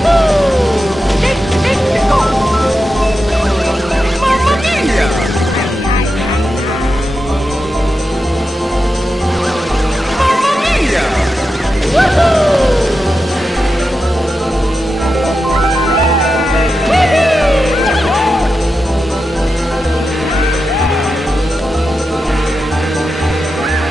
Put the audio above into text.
Woohoo!